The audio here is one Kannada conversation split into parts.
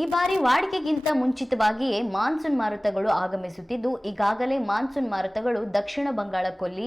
ಈ ಬಾರಿ ವಾಡಿಕೆಗಿಂತ ಮುಂಚಿತವಾಗಿಯೇ ಮಾನ್ಸೂನ್ ಮಾರುತಗಳು ಆಗಮಿಸುತ್ತಿದ್ದು, ಈಗಾಗಲೇ ಮಾನ್ಸೂನ್ ಮಾರುತಗಳು ದಕ್ಷಿಣ ಬಂಗಾಳ ಕೊಲ್ಲಿ,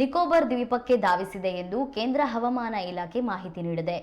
ನಿಕೋಬಾರ್ ದ್ವೀಪಕ್ಕೆ ಧಾವಿಸಿದೆ ಎಂದು ಕೇಂದ್ರ ಹವಾಮಾನ ಇಲಾಖೆ ಮಾಹಿತಿ ನೀಡಿದೆ.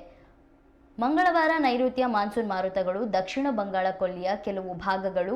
ಮಂಗಳವಾರ ನೈಋತ್ಯ ಮಾನ್ಸೂನ್ ಮಾರುತಗಳು ದಕ್ಷಿಣ ಬಂಗಾಳ ಕೊಲ್ಲಿಯ ಕೆಲವು ಭಾಗಗಳು,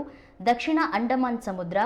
ದಕ್ಷಿಣ ಅಂಡಮಾನ್ ಸಮುದ್ರ,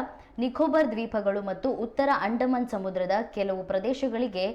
ನಿಕೋಬಾರ್ ದ್ವೀಪಗಳು ಮತ್ತು ಉತ್ತರ ಅಂಡಮಾನ್ ಸಮುದ್ರದ ಕೆಲವು ಪ್ರದೇಶಗಳಿಗೆ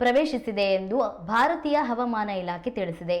ಪ್ರವೇಶಿಸಿದೆ ಎಂದು ಭಾರತೀಯ ಹವಾಮಾನ ಇಲಾಖೆ ತಿಳಿಸಿದೆ.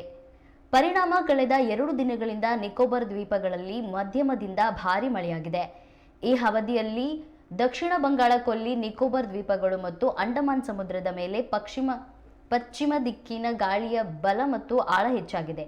ಪರಿಣಾಮ ಕಳೆದ ಎರಡು ದಿನಗಳಿಂದ ನಿಕೋಬಾರ್ ದ್ವೀಪಗಳಲ್ಲಿ ಮಧ್ಯಮದಿಂದ ಭಾರಿ ಮಳೆಯಾಗಿದೆ. ಈ ಅವಧಿಯಲ್ಲಿ ದಕ್ಷಿಣ ಬಂಗಾಳ ಕೊಲ್ಲಿ, ನಿಕೋಬಾರ್ ದ್ವೀಪಗಳು ಮತ್ತು ಅಂಡಮಾನ್ ಸಮುದ್ರದ ಮೇಲೆ ಪಶ್ಚಿಮ ಪಶ್ಚಿಮ ದಿಕ್ಕಿನ ಗಾಳಿಯ ಬಲ ಮತ್ತು ಆಳ ಹೆಚ್ಚಾಗಿದೆ.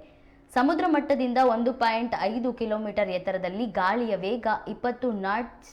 ಸಮುದ್ರ ಮಟ್ಟದಿಂದ ಒಂದು ಪಾಯಿಂಟ್ ಐದು ಕಿಲೋಮೀಟರ್ ಎತ್ತರದಲ್ಲಿ ಗಾಳಿಯ ವೇಗ ಇಪ್ಪತ್ತು ನಾಟ್ಸ್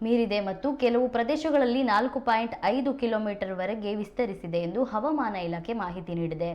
ಮೀರಿದೆ ಮತ್ತು ಕೆಲವು ಪ್ರದೇಶಗಳಲ್ಲಿ ನಾಲ್ಕು ಪಾಯಿಂಟ್ ಐದು ಕಿಲೋಮೀಟರ್ವರೆಗೆ ವಿಸ್ತರಿಸಿದೆ ಎಂದು ಹವಾಮಾನ ಇಲಾಖೆ ಮಾಹಿತಿ ನೀಡಿದೆ.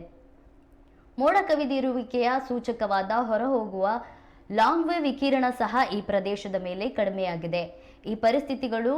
ಮೋಡ ಕವಿದಿರುವಿಕೆಯ ಸೂಚಕವಾದ ಹೊರಹೋಗುವ ಲಾಂಗ್ ವೇವ್ ವಿಕಿರಣ ಸಹ ಈ ಪ್ರದೇಶದ ಮೇಲೆ ಕಡಿಮೆಯಾಗಿದೆ. ಈ ಪರಿಸ್ಥಿತಿಗಳು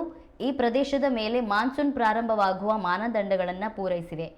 ಈ ಪ್ರದೇಶದ ಮೇಲೆ ಮಾನ್ಸೂನ್ ಪ್ರಾರಂಭವಾಗುವ ಮಾನದಂಡಗಳನ್ನು ಪೂರೈಸಿವೆ.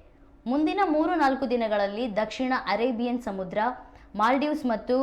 ಮುಂದಿನ ಮೂರು ನಾಲ್ಕು ದಿನಗಳಲ್ಲಿ ದಕ್ಷಿಣ ಅರೇಬಿಯನ್ ಸಮುದ್ರ, ಮಾಲ್ಡೀವ್ಸ್ ಮತ್ತು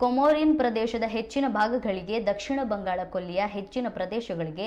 ಕೊಮೋರಿನ್ ಪ್ರದೇಶದ ಹೆಚ್ಚಿನ ಭಾಗಗಳಿಗೆ ದಕ್ಷಿಣ ಬಂಗಾಳ ಕೊಲ್ಲಿಯ ಹೆಚ್ಚಿನ ಪ್ರದೇಶಗಳಿಗೆ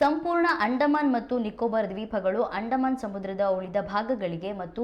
ಸಂಪೂರ್ಣ ಅಂಡಮಾನ್ ಮತ್ತು ನಿಕೋಬಾರ್ ದ್ವೀಪಗಳು ಅಂಡಮಾನ್ ಸಮುದ್ರದ ಉಳಿದ ಭಾಗಗಳಿಗೆ ಮತ್ತು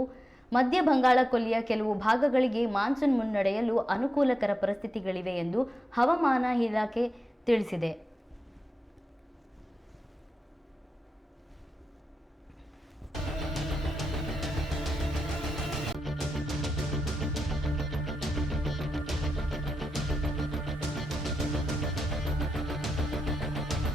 ಮಧ್ಯ ಬಂಗಾಳ ಕೊಲ್ಲಿಯ ಕೆಲವು ಭಾಗಗಳಿಗೆ ಮಾನ್ಸೂನ್ ಮುನ್ನಡೆಯಲು ಅನುಕೂಲಕರ ಪರಿಸ್ಥಿತಿಗಳಿವೆ ಎಂದು ಹವಾಮಾನ ಇಲಾಖೆ ತಿಳಿಸಿದೆ.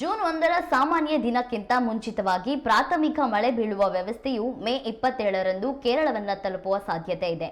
ಜೂನ್ ಒಂದರ ಸಾಮಾನ್ಯ ದಿನಕ್ಕಿಂತ ಮುಂಚಿತವಾಗಿ ಪ್ರಾಥಮಿಕ ಮಳೆ ಬೀಳುವ ವ್ಯವಸ್ಥೆಯು ಮೇ ಇಪ್ಪತ್ತೇಳರಂದು ಕೇರಳವನ್ನು ತಲುಪುವ ಸಾಧ್ಯತೆ ಇದೆ.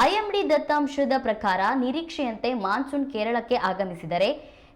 ಐಎಂಡಿ ದತ್ತಾಂಶದ ಪ್ರಕಾರ ನಿರೀಕ್ಷೆಯಂತೆ ಮಾನ್ಸೂನ್ ಕೇರಳಕ್ಕೆ ಆಗಮಿಸಿದರೆ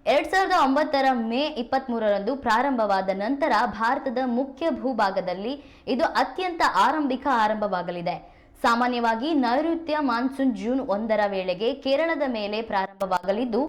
ಎರಡ್ ಸಾವಿರದ ಒಂಬತ್ತರ ಮೇ ಇಪ್ಪತ್ಮೂರರಂದು ಪ್ರಾರಂಭವಾದ ನಂತರ ಭಾರತದ ಮುಖ್ಯ ಭೂಭಾಗದಲ್ಲಿ ಇದು ಅತ್ಯಂತ ಆರಂಭಿಕ ಆರಂಭವಾಗಲಿದೆ. ಸಾಮಾನ್ಯವಾಗಿ ನೈಋತ್ಯ ಮಾನ್ಸೂನ್ ಜೂನ್ ಒಂದರ ವೇಳೆಗೆ ಕೇರಳದ ಮೇಲೆ ಪ್ರಾರಂಭವಾಗಲಿದ್ದು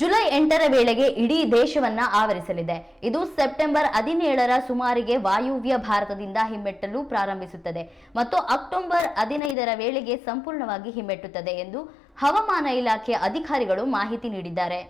ಜುಲೈ ಎಂಟರ ವೇಳೆಗೆ ಇಡೀ ದೇಶವನ್ನ ಆವರಿಸಲಿದೆ. ಇದು ಸೆಪ್ಟೆಂಬರ್ ಹದಿನೇಳರ ಸುಮಾರಿಗೆ ವಾಯುವ್ಯ ಭಾರತದಿಂದ ಹಿಮ್ಮೆಟ್ಟಲು ಪ್ರಾರಂಭಿಸುತ್ತದೆ ಮತ್ತು ಅಕ್ಟೋಬರ್ ಹದಿನೈದರ ವೇಳೆಗೆ ಸಂಪೂರ್ಣವಾಗಿ ಹಿಮ್ಮೆಟ್ಟುತ್ತದೆ ಎಂದು ಹವಾಮಾನ ಇಲಾಖೆ ಅಧಿಕಾರಿಗಳು ಮಾಹಿತಿ ನೀಡಿದ್ದಾರೆ.